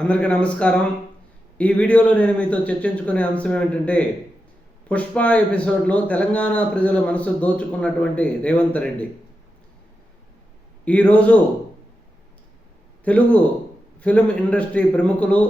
అందరికీ నమస్కారం. ఈ వీడియోలో నేను మీతో చర్చించుకునే అంశం ఏమిటంటే పుష్ప ఎపిసోడ్లో తెలంగాణ ప్రజల మనసు దోచుకున్నటువంటి రేవంత్ రెడ్డి. ఈరోజు తెలుగు ఫిలిం ఇండస్ట్రీ ప్రముఖులు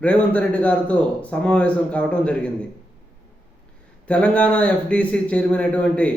రేవంత్ రెడ్డి గారితో సమావేశం కావడం జరిగింది. తెలంగాణ ఎఫ్డిసి చైర్మన్ అయినటువంటి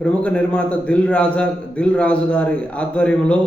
ప్రముఖ నిర్మాత దిల్ రాజా దిల్ రాజు గారి ఆధ్వర్యంలో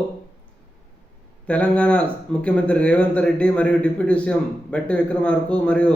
తెలంగాణ ముఖ్యమంత్రి రేవంత్ రెడ్డి మరియు డిప్యూటీ సీఎం బట్టి విక్రమార్కు మరియు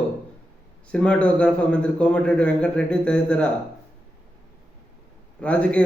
సినిమాటోగ్రాఫర్ మంత్రి కోమటిరెడ్డి వెంకటరెడ్డి తదితర రాజకీయ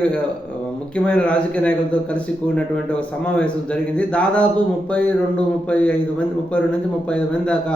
ముఖ్యమైన రాజకీయ నాయకులతో కలిసి కూడినటువంటి ఒక సమావేశం జరిగింది. దాదాపు ముప్పై రెండు ముప్పై ఐదు మంది ముప్పై రెండు నుంచి ముప్పై ఐదు మంది దాకా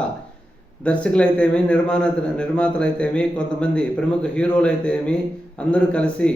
దర్శకులైతేమి నిర్మాణ నిర్మాతలైతేమి కొంతమంది ప్రముఖ హీరోలు అయితేమి అందరూ కలిసి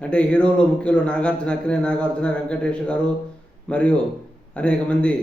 అంటే హీరోలు ముఖ్యులు నాగార్జున అక్కినే నాగార్జున వెంకటేష్ గారు మరియు అనేక మంది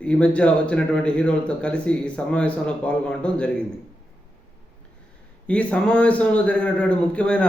ఈ మధ్య వచ్చినటువంటి హీరోలతో కలిసి ఈ సమావేశంలో పాల్గొనడం జరిగింది. ఈ సమావేశంలో జరిగినటువంటి ముఖ్యమైన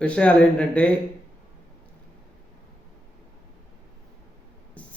విషయాలు ఏంటంటే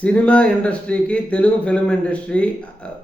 సినిమా ఇండస్ట్రీకి తెలుగు ఫిలిం ఇండస్ట్రీ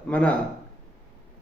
మన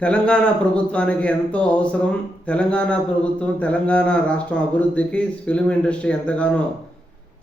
తెలంగాణ ప్రభుత్వానికి ఎంతో అవసరం. తెలంగాణ ప్రభుత్వం తెలంగాణ రాష్ట్రం అభివృద్ధికి ఫిలిం ఇండస్ట్రీ ఎంతగానో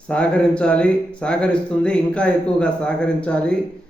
సహకరించాలి సహకరిస్తుంది ఇంకా ఎక్కువగా సహకరించాలి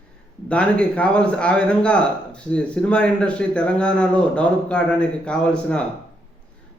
దానికి కావలసి ఆ విధంగా సి- సినిమా ఇండస్ట్రీ తెలంగాణలో డెవలప్ కావడానికి కావలసిన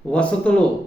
వసతులు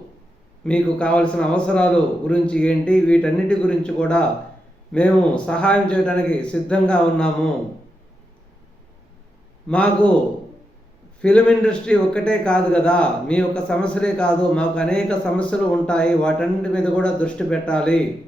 మీకు కావలసిన అవసరాలు గురించి ఏంటి వీటన్నిటి గురించి కూడా మేము సహాయం చేయడానికి సిద్ధంగా ఉన్నాము. మాకు ఫిలిం ఇండస్ట్రీ ఒక్కటే కాదు కదా మీ యొక్క సమస్యలే కాదు మాకు అనేక సమస్యలు ఉంటాయి వాటన్నిటి మీద కూడా దృష్టి పెట్టాలి.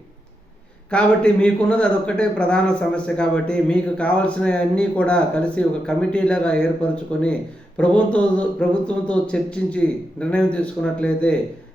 కాబట్టి మీకున్నది అదొక్కటే ప్రధాన సమస్య కాబట్టి మీకు కావాల్సినవన్నీ కూడా కలిసి ఒక కమిటీలాగా ఏర్పరచుకొని ప్రభుత్వం ప్రభుత్వంతో చర్చించి నిర్ణయం తీసుకున్నట్లయితే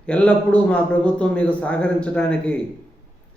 ఎల్లప్పుడూ మా ప్రభుత్వం మీకు సహకరించడానికి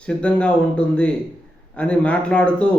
సిద్ధంగా ఉంటుంది అని మాట్లాడుతూ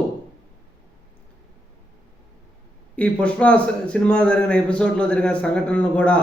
ఈ పుష్ప సినిమా జరిగిన ఎపిసోడ్లో జరిగిన సంఘటనలు కూడా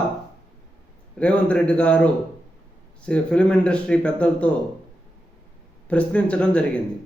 రేవంత్ రెడ్డి గారు ఫిలిం ఇండస్ట్రీ పెద్దలతో ప్రశ్నించడం జరిగింది.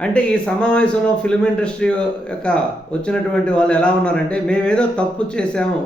అంటే ఈ సమావేశంలో ఫిలిం ఇండస్ట్రీ యొక్క వచ్చినటువంటి వాళ్ళు ఎలా ఉన్నారంటే మేమేదో తప్పు చేశాము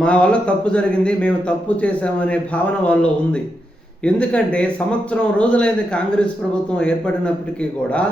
మా వల్ల తప్పు జరిగింది మేము తప్పు చేశామనే భావన వాళ్ళలో ఉంది. ఎందుకంటే సంవత్సరం రోజులైంది కాంగ్రెస్ ప్రభుత్వం ఏర్పడినప్పటికీ కూడా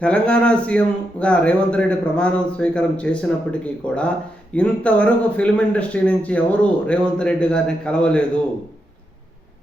తెలంగాణ సీఎంగా రేవంత్ రెడ్డి ప్రమాణం స్వీకారం చేసినప్పటికీ కూడా ఇంతవరకు ఫిల్మ్ ఇండస్ట్రీ నుంచి ఎవరు రేవంత్ రెడ్డి గారిని కలవలేదు.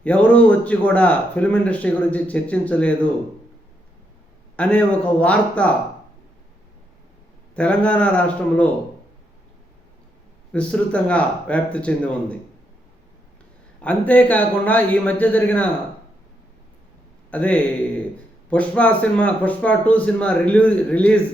ఎవరూ వచ్చి కూడా ఫిల్మ్ ఇండస్ట్రీ గురించి చర్చించలేదు అనే ఒక వార్త తెలంగాణ రాష్ట్రంలో విస్తృతంగా వ్యాప్తి చెంది ఉంది. అంతేకాకుండా ఈ మధ్య జరిగిన అదే Pushpa cinema Pushpa two cinema release release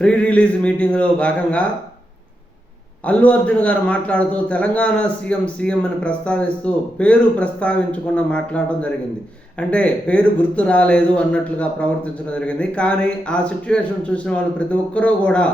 pre release మీటింగ్లో భాగంగా అల్లు అర్జున్ గారు మాట్లాడుతూ తెలంగాణ సీఎం సీఎం అని ప్రస్తావిస్తూ పేరు ప్రస్తావించకుండా మాట్లాడడం జరిగింది. అంటే పేరు గుర్తు రాలేదు అన్నట్లుగా ప్రవర్తించడం జరిగింది. కానీ ఆ సిచ్యువేషన్ చూసిన వాళ్ళు ప్రతి ఒక్కరూ కూడా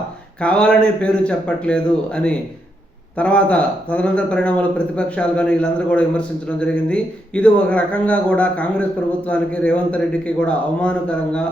కావాలనే పేరు చెప్పట్లేదు అని తర్వాత తదనంతర పరిణామాలు ప్రతిపక్షాలు కానీ వీళ్ళందరూ కూడా విమర్శించడం జరిగింది. ఇది ఒక రకంగా కూడా కాంగ్రెస్ ప్రభుత్వానికి రేవంత్ రెడ్డికి కూడా అవమానకరంగా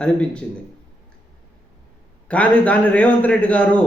అనిపించింది. కానీ దాన్ని రేవంత్ రెడ్డి గారు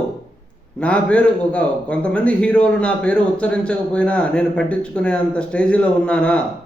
నా పేరు ఒక కొంతమంది హీరోలు నా పేరు ఉచ్చరించకపోయినా నేను పట్టించుకునే అంత స్టేజిలో ఉన్నానా?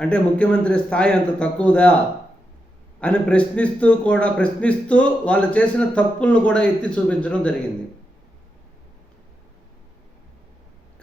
అంటే ముఖ్యమంత్రి స్థాయి అంత తక్కువదా? అని ప్రశ్నిస్తూ కూడా ప్రశ్నిస్తూ వాళ్ళు చేసిన తప్పులను కూడా ఎత్తి చూపించడం జరిగింది.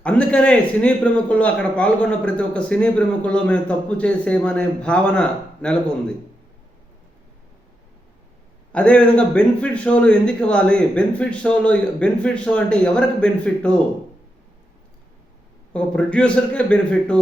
అందుకనే సినీ ప్రముఖులు అక్కడ పాల్గొన్న ప్రతి ఒక్క సినీ ప్రముఖుల్లో మేము తప్పు చేసేమనే భావన నెలకొంది. అదేవిధంగా బెనిఫిట్ షోలు ఎందుకు ఇవ్వాలి? బెనిఫిట్ షోలో బెనిఫిట్ షో అంటే ఎవరికి బెనిఫిట్ ఒక ప్రొడ్యూసర్కే బెనిఫిట్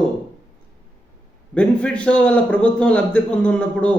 బెనిఫిట్ షో వల్ల ప్రభుత్వం లబ్ధి పొందున్నప్పుడు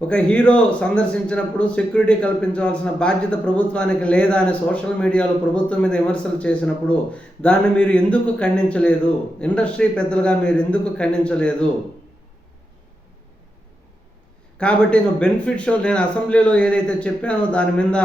ఒక హీరో సందర్శించినప్పుడు సెక్యూరిటీ కల్పించవలసిన బాధ్యత ప్రభుత్వానికి లేదా అని సోషల్ మీడియాలో ప్రభుత్వం మీద విమర్శలు చేసినప్పుడు దాన్ని మీరు ఎందుకు ఖండించలేదు? ఇండస్ట్రీ పెద్దలుగా మీరు ఎందుకు ఖండించలేదు? కాబట్టి ఇంకా బెనిఫిట్ షో నేను అసెంబ్లీలో ఏదైతే చెప్పానో దాని మీద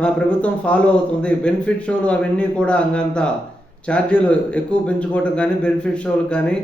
మా ప్రభుత్వం ఫాలో అవుతుంది. బెనిఫిట్ షోలు అవన్నీ కూడా అంగంత ఛార్జీలు ఎక్కువ పెంచుకోవటం కానీ బెనిఫిట్ షోలు కానీ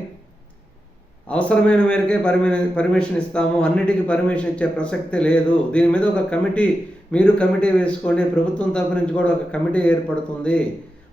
అవసరమైన మేరకే పర్మి పర్మిషన్ ఇస్తాము. అన్నిటికీ పర్మిషన్ ఇచ్చే ప్రసక్తి లేదు. దీని మీద ఒక కమిటీ మీరు కమిటీ వేసుకోండి. ప్రభుత్వం తరపు నుంచి కూడా ఒక కమిటీ ఏర్పడుతుంది.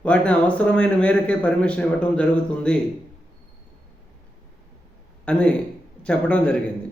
వాటిని అవసరమైన మేరకే పర్మిషన్ ఇవ్వటం జరుగుతుంది అని చెప్పడం జరిగింది.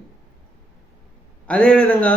అదేవిధంగా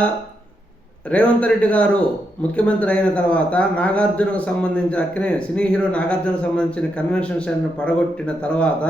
రేవంత్ రెడ్డి గారు ముఖ్యమంత్రి అయిన తర్వాత నాగార్జునకు సంబంధించిన అక్కినే సినీ హీరో నాగార్జునకు సంబంధించిన కన్వెన్షన్ సెంటర్ పడగొట్టిన తర్వాత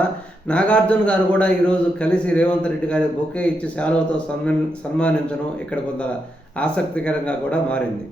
నాగార్జున గారు కూడా ఈరోజు కలిసి రేవంత్ రెడ్డి గారి బొకే ఇచ్చి శాలువతో సన్మాన్ సన్మానించడం ఇక్కడ కొంత ఆసక్తికరంగా కూడా మారింది.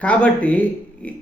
కాబట్టి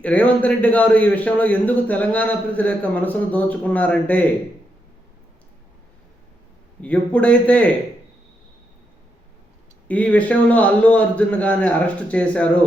రేవంత్ రెడ్డి గారు ఈ విషయంలో ఎందుకు తెలంగాణ ప్రజల యొక్క మనసును దోచుకున్నారంటే ఎప్పుడైతే ఈ విషయంలో అల్లు అర్జున్ గారిని అరెస్ట్ చేశారు.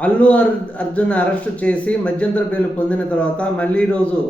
అల్లు అర్ అర్జున్ అరెస్ట్ చేసి మధ్యంతర బెయిల్ పొందిన తర్వాత మళ్ళీ రోజు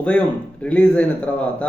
ఉదయం రిలీజ్ అయిన తర్వాత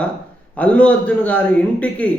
అల్లు అర్జున్ గారి ఇంటికి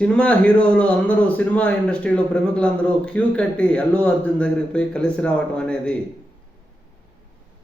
సినిమా హీరోలు అందరూ సినిమా ఇండస్ట్రీలో ప్రముఖులందరూ క్యూ కట్టి అల్లు అర్జున్ దగ్గరికి పోయి కలిసి రావటం అనేది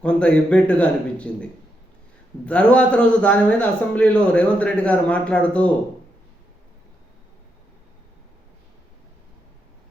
కొంత ఎబ్బెట్టుగా అనిపించింది. తర్వాత రోజు దాని మీద అసెంబ్లీలో రేవంత్ రెడ్డి గారు మాట్లాడుతూ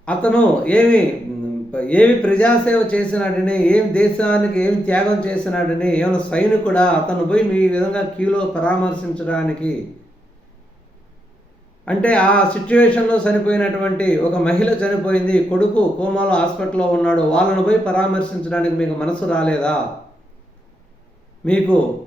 అతను ఏమి ఏమి ప్రజాసేవ చేసినాడని ఏమి దేశానికి ఏమి త్యాగం చేసినాడని ఏమైనా సైనికుడా అతను పోయి మీ విధంగా క్యూలో పరామర్శించడానికి. అంటే ఆ సిచ్యువేషన్లో చనిపోయినటువంటి ఒక మహిళ చనిపోయింది కొడుకు కోమాలో హాస్పిటల్లో ఉన్నాడు వాళ్ళను పోయి పరామర్శించడానికి మీకు మనసు రాలేదా? మీకు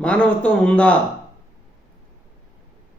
మానవత్వం ఉందా?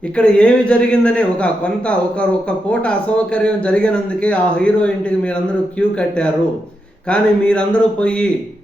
ఇక్కడ ఏమి జరిగిందని ఒక కొంత ఒక ఒక పూట అసౌకర్యం జరిగినందుకే ఆ హీరో ఇంటికి మీరందరూ క్యూ కట్టారు. కానీ మీరందరూ పోయి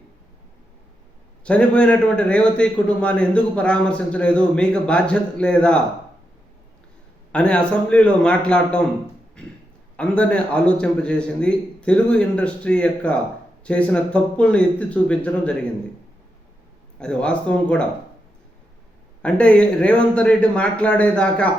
చనిపోయినటువంటి రేవతి కుటుంబాన్ని ఎందుకు పరామర్శించలేదు? మీకు బాధ్యత లేదా? అనే అసెంబ్లీలో మాట్లాడటం అందరినీ ఆలోచింపజేసింది. తెలుగు ఇండస్ట్రీ యొక్క చేసిన తప్పుల్ని ఎత్తి చూపించడం జరిగింది. అది వాస్తవం కూడా. అంటే రేవంత్ రెడ్డి మాట్లాడేదాకా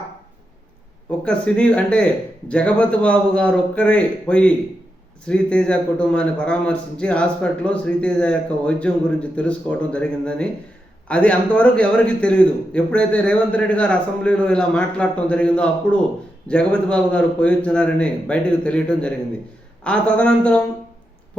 ఒక్క సినీ అంటే జగపతి బాబు గారు ఒక్కరే పోయి శ్రీతేజ కుటుంబాన్ని పరామర్శించి హాస్పిటల్లో శ్రీతేజ యొక్క వైద్యం గురించి తెలుసుకోవడం జరిగిందని అది అంతవరకు ఎవరికి తెలియదు ఎప్పుడైతే రేవంత్ రెడ్డి గారు అసెంబ్లీలో ఇలా మాట్లాడటం జరిగిందో అప్పుడు జగపతి బాబు గారు పోయి వచ్చినారని బయటకు తెలియటం జరిగింది. ఆ తదనంతరం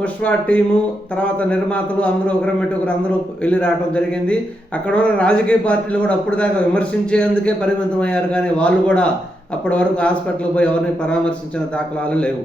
పుష్ప టీము తర్వాత నిర్మాతలు అందరూ ఒకరి ఒకరు అందరూ వెళ్ళి రావడం జరిగింది. అక్కడ ఉన్న రాజకీయ పార్టీలు కూడా అప్పుడు దాకా విమర్శించేందుకే పరిమితం అయ్యారు కానీ వాళ్ళు కూడా అప్పటి వరకు హాస్పిటల్ పోయి ఎవరిని పరామర్శించిన దాఖలాలు లేవు.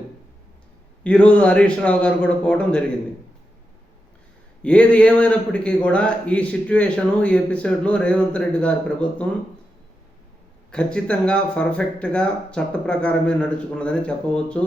ఈరోజు హరీష్ రావు గారు కూడా పోవడం జరిగింది. ఏది ఏమైనప్పటికీ కూడా ఈ సిట్యువేషను ఈ ఎపిసోడ్లో రేవంత్ రెడ్డి గారి ప్రభుత్వం ఖచ్చితంగా పర్ఫెక్ట్గా చట్ట ప్రకారమే నడుచుకున్నదని చెప్పవచ్చు.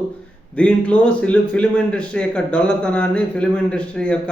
దీంట్లో సిలి ఫిలిం ఇండస్ట్రీ యొక్క డొల్లతనాన్ని ఫిలిం ఇండస్ట్రీ యొక్క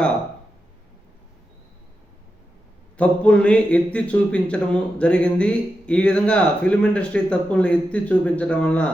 తప్పుల్ని ఎత్తి చూపించడము జరిగింది. ఈ విధంగా ఫిలిం ఇండస్ట్రీ తప్పుల్ని ఎత్తి చూపించడం వలన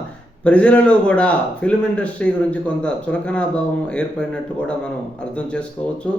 ప్రజలలో కూడా ఫిలిం ఇండస్ట్రీ గురించి కొంత చులకనాభావం ఏర్పడినట్టు కూడా మనం అర్థం చేసుకోవచ్చు.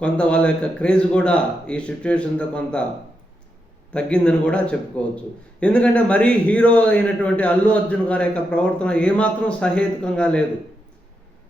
కొంత వాళ్ళ యొక్క క్రేజ్ కూడా ఈ సిచ్యువేషన్తో కొంత తగ్గిందని కూడా చెప్పుకోవచ్చు. ఎందుకంటే మరీ హీరో అయినటువంటి అల్లు అర్జున్ గారి యొక్క ప్రవర్తన ఏమాత్రం సహేతుకంగా లేదు.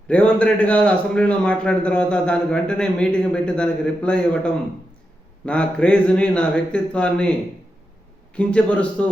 రేవంత్ రెడ్డి గారు అసెంబ్లీలో మాట్లాడిన తర్వాత దానికి వెంటనే మీటింగ్ పెట్టి దానికి రిప్లై ఇవ్వటం నా క్రేజ్ని నా వ్యక్తిత్వాన్ని కించపరుస్తూ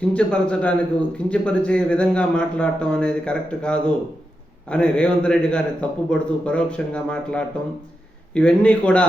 కించపరచడానికి కించపరిచే విధంగా మాట్లాడటం అనేది కరెక్ట్ కాదు అని రేవంత్ రెడ్డి గారిని తప్పుపడుతూ పరోక్షంగా మాట్లాడటం ఇవన్నీ కూడా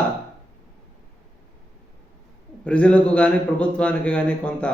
ప్రజలకు కానీ ప్రభుత్వానికి కానీ కొంత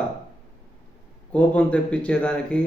కోపం తెప్పించేదానికి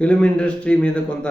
ఫిలిం ఇండస్ట్రీ మీద కొంత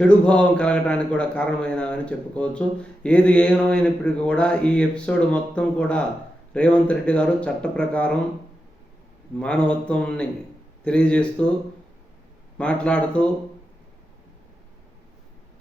చెడు భావం కలగటానికి కూడా కారణమైనవని చెప్పుకోవచ్చు. ఏది ఏమైనప్పటికీ కూడా ఈ ఎపిసోడ్ మొత్తం కూడా రేవంత్ రెడ్డి గారు చట్ట ప్రకారం మానవత్వంని తెలియజేస్తూ మాట్లాడుతూ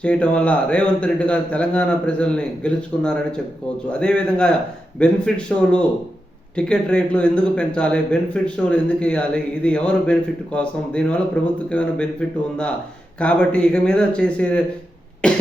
చేయటం వల్ల రేవంత్ రెడ్డి గారు తెలంగాణ ప్రజల్ని గెలుచుకున్నారని చెప్పుకోవచ్చు. అదేవిధంగా బెనిఫిట్ షోలు టికెట్ రేట్లు ఎందుకు పెంచాలి బెనిఫిట్ షోలు ఎందుకు వేయాలి ఇది ఎవరు బెనిఫిట్ కోసం దీనివల్ల ప్రభుత్వకి ఏమైనా బెనిఫిట్ ఉందా? కాబట్టి ఇక మీద చేసే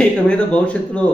ఇక మీద భవిష్యత్తులో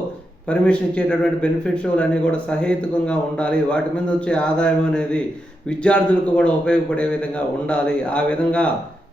పర్మిషన్ ఇచ్చేటటువంటి బెనిఫిట్ షోలు అన్నీ కూడా సహేతుకంగా ఉండాలి. వాటి మీద వచ్చే ఆదాయం అనేది విద్యార్థులకు కూడా ఉపయోగపడే విధంగా ఉండాలి. ఆ విధంగా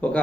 ఒక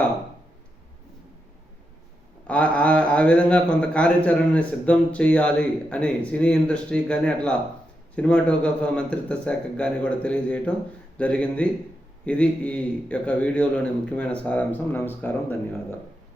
ఆ విధంగా కొంత కార్యాచరణని సిద్ధం చేయాలి అని సినీ ఇండస్ట్రీకి కానీ అట్లా సినిమాటోగ్రఫీ మంత్రిత్వ శాఖకు కానీ కూడా తెలియజేయటం జరిగింది. ఇది ఈ యొక్క వీడియోలోని ముఖ్యమైన సారాంశం. నమస్కారం. ధన్యవాదాలు.